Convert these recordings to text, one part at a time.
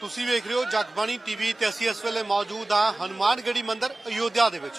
ਤੁਸੀਂ ਵੇਖ ਰਹੇ ਹੋ ਜਗਬਾਣੀ ਟੀਵੀ ਤੇ ਅਸੀਂ ਇਸ ਵੇਲੇ ਮੌਜੂਦ ਹਾਂ ਹਨੂਮਾਨਗੜੀ ਮੰਦਿਰ ਅਯੋਧਿਆ ਦੇ ਵਿੱਚ।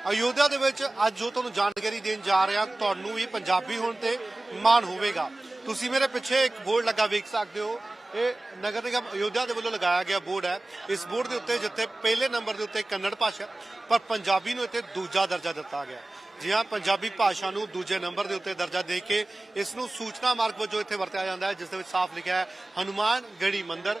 ਅਯੋਧਿਆ ਦੇ ਵਿੱਚ ਅੱਜ ਜੋ ਤੁਹਾਨੂੰ ਜਾਣਕਾਰੀ ਦੇਣ ਜਾ ਰਿਹਾ, ਤੁਹਾਨੂੰ ਵੀ ਪੰਜਾਬੀ ਹੋਣ ਤੇ ਮਾਣ ਹੋਵੇਗਾ। ਤੁਸੀਂ ਮੇਰੇ ਪਿੱਛੇ ਇੱਕ ਬੋਰਡ ਲੱਗਾ ਵੇਖ ਸਕਦੇ ਹੋ। ਇਹ ਨਗਰ ਨਿਗਮ ਅਯੋਧਿਆ ਦੇ ਵੱਲੋਂ ਲਗਾਇਆ ਗਿਆ ਬੋਰਡ ਹੈ। ਇਸ ਬੋਰਡ ਦੇ ਉੱਤੇ ਜਿੱਥੇ ਪਹਿਲੇ ਨੰਬਰ ਦੇ ਉੱਤੇ ਕੰਨੜ ਭਾਸ਼ਾ, ਪਰ ਪੰਜਾਬੀ ਨੂੰ ਇੱਥੇ ਦੂਜਾ ਦਰਜਾ ਦਿੱਤਾ ਗਿਆ। ਜੀ ਹਾਂ ਪੰਜਾਬੀ ਭਾਸ਼ਾ ਨੂੰ ਦੂਜੇ ਨੰਬਰ ਦੇ ਉੱਤੇ ਦਰਜਾ ਦੇ ਕੇ ਇਸ ਨੂੰ ਸੂਚਨਾ ਮਾਰਗ ਵਜੋਂ ਇੱਥੇ ਵਰਤਿਆ ਜਾਂਦਾ ਹੈ, ਜਿਸ ਦੇ ਵਿੱਚ ਸਾਫ਼ ਲਿਖਿਆ ਹੈ, ਹਨੂਮਾਨ ਗੜੀ ਮੰਦਿਰ,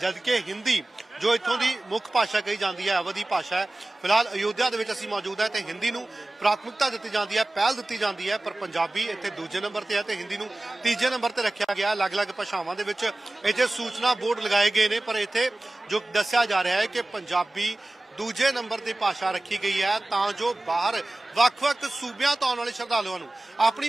ਜਦਕਿ ਹਿੰਦੀ ਜੋ ਇੱਥੋਂ ਦੀ ਮੁੱਖ ਭਾਸ਼ਾ ਕਹੀ ਜਾਂਦੀ ਹੈ, ਅਵਧੀ ਭਾਸ਼ਾ ਹੈ। ਫਿਲਹਾਲ ਅਯੋਧਿਆ ਦੇ ਵਿੱਚ ਅਸੀਂ ਮੌਜੂਦ ਹੈ ਤੇ ਹਿੰਦੀ ਨੂੰ ਪ੍ਰਾਥਮਿਕਤਾ ਦਿੱਤੀ ਜਾਂਦੀ ਹੈ, ਪਹਿਲ ਦਿੱਤੀ ਜਾਂਦੀ ਹੈ, ਪਰ ਪੰਜਾਬੀ ਇੱਥੇ ਦੂਜੇ ਨੰਬਰ ਤੇ ਹੈ ਤੇ ਹਿੰਦੀ ਨੂੰ ਤੀਜੇ ਨੰਬਰ ਤੇ ਰੱਖਿਆ ਗਿਆ। ਅਲੱਗ-ਅਲੱਗ ਭਾਸ਼ਾਵਾਂ ਦੇ ਵਿੱਚ ਇੱਥੇ ਸੂਚਨਾ ਬੋਰਡ ਲਗਾਏ ਗਏ ਨੇ, ਪਰ ਇੱਥੇ ਜੋ ਦੱਸਿਆ ਜਾ ਰਿਹਾ ਹੈ ਕਿ ਪੰਜਾਬੀ ਦੂਜੇ ਨੰਬਰ ਦੀ ਭਾਸ਼ਾ ਰੱਖੀ ਗਈ ਹੈ, ਤਾਂ ਜੋ ਬਾਹਰ ਵੱਖ-ਵੱਖ ਸੂਬਿਆਂ ਤੋਂ ਆਉਣ ਵਾਲੇ ਸ਼ਰਧਾਲੂਆਂ ਨੂੰ ਆਪਣੀ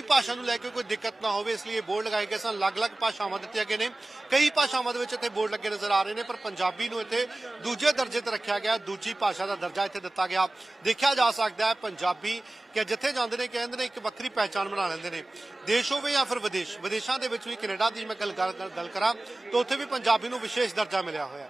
ਭਾਸ਼ਾ ਨੂੰ ਲੈ ਕੇ ਕੋਈ ਦਿੱਕਤ ਨਾ ਹੋਵੇ, ਇਸ ਲਈ ਇਹ ਬੋਰਡ ਲਗਾਏ ਗਏ ਸਨ। ਅਲੱਗ-ਅਲੱਗ ਭਾਸ਼ਾਵਾਂ ਦਿੱਤੀਆਂ ਗਏ ਨੇ। ਕਈ ਭਾਸ਼ਾਵਾਂ ਦੇ ਵਿੱਚ ਇੱਥੇ ਬੋਰਡ ਲੱਗੇ ਨਜ਼ਰ ਆ ਰਹੇ ਨੇ, ਪਰ ਪੰਜਾਬੀ ਨੂੰ ਇੱਥੇ ਦੂਜੇ ਦਰਜੇ ਤੇ ਰੱਖਿਆ ਗਿਆ। ਦੂਜੀ ਭਾਸ਼ਾ ਦਾ ਦਰਜਾ ਇੱਥੇ ਦਿੱਤਾ ਗਿਆ। ਦੇਖਿਆ ਜਾ ਸਕਦਾ ਹੈ, ਪੰਜਾਬੀ ਕਿ ਜਿੱਥੇ ਜਾਂਦੇ ਨੇ, ਕਹਿੰਦੇ ਨੇ ਇੱਕ ਵੱਖਰੀ ਪਹਿਚਾਣ ਬਣਾ ਲੈਂਦੇ ਨੇ। ਦੇਸ਼ ਹੋਵੇ ਜਾਂ ਫਿਰ ਵਿਦੇਸ਼? ਵਿਦੇਸ਼ਾਂ ਦੇ ਵਿੱਚ ਵੀ ਕੈਨੇਡਾ ਦੀ ਮੈਂ ਗੱਲ ਕਰਾਂ, ਤਾਂ ਉੱਥੇ ਵੀ ਪੰਜਾਬੀ ਨੂੰ ਵਿਸ਼ੇਸ਼ ਦਰਜਾ ਮਿਲਿਆ ਹੋਇਆ।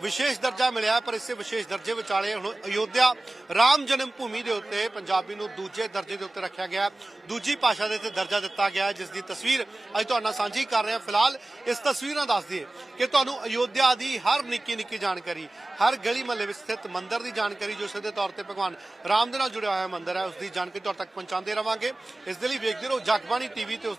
ਵਿਸ਼ੇਸ਼ ਦਰਜਾ ਮਿਲਿਆ, ਪਰ ਇਸੇ ਵਿਸ਼ੇਸ਼ ਦਰਜੇ ਵਿਚਾਲੇ ਹੁਣ ਅਯੋਧਿਆ ਰਾਮ ਜਨਮ ਭੂਮੀ ਦੇ ਉੱਤੇ ਪੰਜਾਬੀ ਨੂੰ ਦੂਜੇ ਦਰਜੇ ਦੇ ਉੱਤੇ ਰੱਖਿਆ ਗਿਆ। ਦੂਜੀ ਭਾਸ਼ਾ ਦੇ ਉੱਤੇ ਦਰਜਾ ਦਿੱਤਾ ਗਿਆ, ਜਿਸ ਦੀ ਤਸਵੀਰ ਅੱਜ ਤੁਹਾਡੇ ਨਾਲ ਸਾਂਝੀ ਕਰ ਰਹੇ। ਹਾਂ ਫਿਲਹਾਲ ਇਸ ਤਸਵੀਰ ਨਾਲ ਦੱਸ ਦਈਏ ਕਿ ਤੁਹਾਨੂੰ ਅਯੋਧਿਆ ਦੀ ਹਰ ਨਿੱਕੀ ਨਿੱਕੀ ਜਾਣਕਾਰੀ, ਹਰ ਗਲੀ ਮਹੱਲੇ ਵਿੱਚ ਸਥਿਤ ਮੰਦਿਰ ਦੀ ਜਾਣਕਾਰੀ, ਜੋ ਸਿੱਧੇ ਤੌਰ ਤੇ ਭਗਵਾਨ ਰਾਮ ਦੇ ਨਾਲ ਜੁੜਿਆ ਹੋਇਆ ਮੰਦਿਰ ਹੈ, ਉਸ ਦੀ ਜਾਣਕਾਰੀ ਤੁਹਾਡੇ ਤੱਕ ਪਹੁੰਚਾਉਂਦੇ ਰਵਾਂਗੇ। ਇਸ ਦੇ ਲਈ ਵੇਖਦੇ ਰਹੋ ਜਗਬਾਣੀ ਟੀਵੀ ਤੇ ਉਸ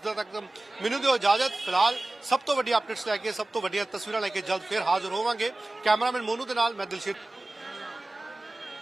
ਦਾ ਤੱਕ ਮੈਨੂੰ ਦਿਓ ਇਜਾਜ਼ਤ। ਫਿਲਹਾਲ ਸਭ ਤੋਂ ਵੱਡੀ ਅਪਡੇਟਸ ਲੈ ਕੇ, ਸਭ ਤੋਂ ਵੱਡੀਆਂ ਤਸਵੀਰਾਂ ਲੈ ਕੇ ਜਲਦ ਫਿਰ ਹਾਜ਼ਰ ਹੋਵਾਂਗੇ। ਕੈਮਰਾਮੈਨ ਮੋਨੂ ਦੇ ਨਾਲ ਮੈਂ ਦਿਲਸ਼ੀਰ।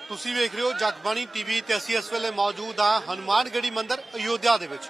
ਤੁਸੀਂ ਵੇਖ ਰਹੇ ਹੋ ਜਗਬਾਣੀ ਟੀਵੀ ਤੇ ਅਸੀਂ ਇਸ ਵੇਲੇ ਮੌਜੂਦ ਹਾਂ ਹਨੂਮਾਨਗੜੀ ਮੰਦਿਰ ਅਯੋਧਿਆ ਦੇ ਵਿੱਚ।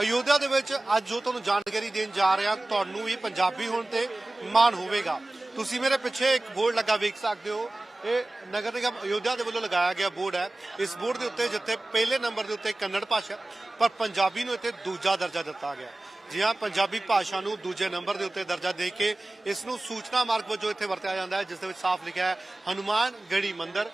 ਅਯੋਧਿਆ ਦੇ ਵਿੱਚ ਅੱਜ ਜੋ ਤੁਹਾਨੂੰ ਜਾਣਕਾਰੀ ਦੇਣ ਜਾ ਰਿਹਾ ਤੁਹਾਨੂੰ ਵੀ ਪੰਜਾਬੀ ਹੋਣ ਤੇ ਮਾਣ ਹੋਵੇਗਾ। ਤੁਸੀਂ ਮੇਰੇ ਪਿੱਛੇ ਇੱਕ ਬੋਰਡ ਲੱਗਾ ਵੇਖ ਸਕਦੇ ਹੋ। ਇਹ ਨਗਰ ਨਿਗਮ ਅਯੋਧਿਆ ਦੇ ਵੱਲੋਂ ਲਗਾਇਆ ਗਿਆ ਬੋਰਡ ਹੈ। ਇਸ ਬੋਰਡ ਦੇ ਉੱਤੇ ਜਿੱਥੇ ਪਹਿਲੇ ਨੰਬਰ ਦੇ ਉੱਤੇ ਕੰਨੜ ਭਾਸ਼ਾ ਪਰ ਪੰਜਾਬੀ ਨੂੰ ਇੱਥੇ ਦੂਜਾ ਦਰਜਾ ਦਿੱਤਾ ਗਿਆ ਜੀ ਪੰਜਾਬੀ ਭਾਸ਼ਾ ਨੂੰ ਦੂਜੇ ਨੰਬਰ ਦੇ ਉੱਤੇ ਦਰਜਾ ਦੇ ਕੇ ਇਸ ਨੂੰ ਸੂਚਨਾ ਮਾਰਗ ਵਜੋਂ ਇੱਥੇ ਵਰਤਿਆ ਜਾਂਦਾ ਹੈ, ਜਿਸ ਦੇ ਵਿੱਚ ਸਾਫ਼ ਲਿਖਿਆ ਹੈ, ਹਨੂਮਾਨ ਗੜੀ ਮੰਦਿਰ,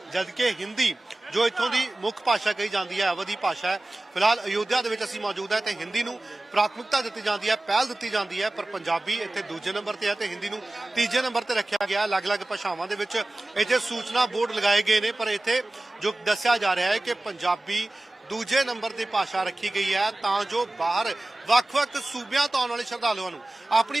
ਜਦਕਿ ਹਿੰਦੀ, ਜੋ ਇੱਥੋਂ ਦੀ ਮੁੱਖ ਭਾਸ਼ਾ ਕਹੀ ਜਾਂਦੀ ਹੈ, ਅਵਧੀ ਭਾਸ਼ਾ ਹੈ। ਫਿਲਹਾਲ ਅਯੋਧਿਆ ਦੇ ਵਿੱਚ ਅਸੀਂ ਮੌਜੂਦ ਹੈ, ਤੇ ਹਿੰਦੀ ਨੂੰ ਪ੍ਰਾਥਮਿਕਤਾ ਦਿੱਤੀ ਜਾਂਦੀ ਹੈ, ਪਹਿਲ ਦਿੱਤੀ ਜਾਂਦੀ ਹੈ, ਪਰ ਪੰਜਾਬੀ ਇੱਥੇ ਦੂਜੇ ਨੰਬਰ ਤੇ ਹੈ ਤੇ ਹਿੰਦੀ ਨੂੰ ਤੀਜੇ ਨੰਬਰ ਤੇ ਰੱਖਿਆ ਗਿਆ ਅਲੱਗ-ਅਲੱਗ ਭਾਸ਼ਾਵਾਂ ਦੇ ਵਿੱਚ ਇੱਥੇ ਸੂਚਨਾ ਬੋਰਡ ਲਗਾਏ ਗਏ ਨੇ, ਪਰ ਇੱਥੇ ਜੋ ਦੱਸਿਆ ਜਾ ਰਿਹਾ ਹੈ ਕਿ ਪੰਜਾਬੀ ਦੂਜੇ ਨੰਬਰ ਦੀ ਭਾਸ਼ਾ ਰੱਖੀ ਗਈ ਹੈ, ਤਾਂ ਜੋ ਬਾਹਰ ਵੱਖ-ਵੱਖ ਸੂਬਿਆਂ ਤੋਂ ਆਉਣ ਵਾਲੇ ਸ਼ਰਧਾਲੂਆਂ ਨੂੰ ਆਪਣੀ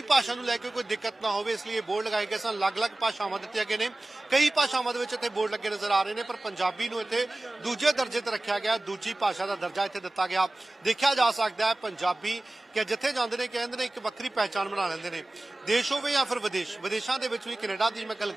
ਭਾਸ਼ਾ ਨੂੰ ਲੈ ਕੇ ਕੋਈ ਦਿੱਕਤ ਨਾ ਹੋਵੇ, ਇਸ ਲਈ ਇਹ ਬੋਰਡ ਲਗਾਏ ਗਏ ਸਨ। ਅਲੱਗ-ਅਲੱਗ ਭਾਸ਼ਾਵਾਂ ਦਿੱਤੀਆਂ ਗਏ ਨੇ। ਕਈ ਭਾਸ਼ਾਵਾਂ ਦੇ ਵਿੱਚ ਇੱਥੇ ਬੋਰਡ ਲੱਗੇ ਨਜ਼ਰ ਆ ਰਹੇ ਨੇ, ਪਰ ਪੰਜਾਬੀ ਨੂੰ ਇੱਥੇ ਦੂਜੇ ਦਰਜੇ ਤੇ ਰੱਖਿਆ ਗਿਆ। ਦੂਜੀ ਭਾਸ਼ਾ ਦਾ ਦਰਜਾ ਇੱਥੇ ਦਿੱਤਾ ਗਿਆ। ਦੇਖਿਆ ਜਾ ਸਕਦਾ ਹੈ, ਪੰਜਾਬੀ ਕਿ ਜਿੱਥੇ ਜਾਂਦੇ ਨੇ, ਕਹਿੰਦੇ ਨੇ ਇੱਕ ਵੱਖਰੀ ਪਹਿਚਾਣ ਬਣਾ ਲੈਂਦੇ ਨੇ। ਦੇਸ਼ ਹੋਵੇ ਜਾਂ ਫਿਰ ਵਿਦੇਸ਼? ਵਿਦੇਸ਼ਾਂ ਦੇ ਵਿੱਚ ਵੀ ਕੈਨੇਡਾ ਦੀ ਮੈਂ ਗੱਲ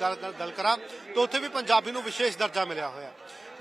ਕਰਾਂ ਤਾਂ ਉੱਥੇ ਵੀ ਪੰਜਾਬੀ ਨੂੰ ਵਿਸ਼ੇਸ਼ ਦਰਜਾ ਮਿਲਿਆ ਹੋਇਆ।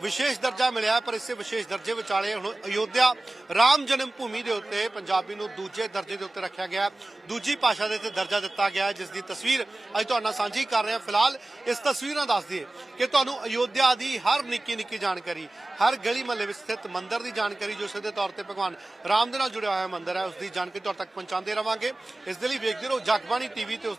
ਵਿਸ਼ੇਸ਼ ਦਰਜਾ ਮਿਲਿਆ, ਪਰ ਇਸੇ ਵਿਸ਼ੇਸ਼ ਦਰਜੇ ਵਿਚਾਲੇ ਹੁਣ ਅਯੋਧਿਆ ਰਾਮ ਜਨਮ ਭੂਮੀ ਦੇ ਉੱਤੇ ਪੰਜਾਬੀ ਨੂੰ ਦੂਜੇ ਦਰਜੇ ਦੇ ਉੱਤੇ ਰੱਖਿਆ ਗਿਆ। ਦੂਜੀ ਭਾਸ਼ਾ ਦੇ ਉੱਤੇ ਦਰਜਾ ਦਿੱਤਾ ਗਿਆ, ਜਿਸ ਦੀ ਤਸਵੀਰ ਅੱਜ ਤੁਹਾਡੇ ਨਾਲ ਸਾਂਝੀ ਕਰ ਰਹੇ। ਹਾਂ ਫਿਲਹਾਲ ਇਸ ਤਸਵੀਰ ਨਾਲ ਦੱਸ ਦਈਏ ਕਿ ਤੁਹਾਨੂੰ ਅਯੋਧਿਆ ਦੀ ਹਰ ਨਿੱਕੀ ਨਿੱਕੀ ਜਾਣਕਾਰੀ, ਹਰ ਗਲੀ ਮਹੱਲੇ ਵਿੱਚ ਸਥਿਤ ਮੰਦਿਰ ਦੀ ਜਾਣਕਾਰੀ, ਜੋ ਸਿੱਧੇ ਤੌਰ ਤੇ ਭਗਵਾਨ ਰਾਮ ਦੇ ਨਾਲ ਜੁੜਿਆ ਹੋਇਆ ਮੰਦਿਰ ਹੈ, ਉਸ ਦੀ ਜਾਣਕਾਰੀ ਤੁਹਾਡੇ ਤੱਕ ਪਹੁੰਚਾਉਂਦੇ ਰਵਾਂਗੇ। ਇਸ ਦੇ ਲਈ ਵੇਖਦੇ ਰਹੋ ਜਗਬਾਣੀ ਟੀਵੀ ਤੇ ਉਸ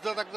ਦਾ ਤੱਕ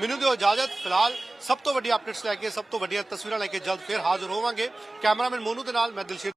ਮੈਨੂੰ ਦਿਓ ਇਜਾਜ਼ਤ। ਫਿਲਹਾਲ ਸਭ ਤੋਂ ਵੱਡੀ ਅਪਡੇਟਸ ਲੈ ਕੇ, ਸਭ ਤੋਂ ਵੱਡੀਆਂ ਤਸਵੀਰਾਂ ਲੈ ਕੇ ਜਲਦ ਫਿਰ ਹਾਜ਼ਰ ਹੋਵਾਂਗੇ। ਕੈਮਰਾਮੈਨ ਮੋਨੂ ਦੇ ਨਾਲ ਮੈਂ ਦਿਲਸ਼ੀਰ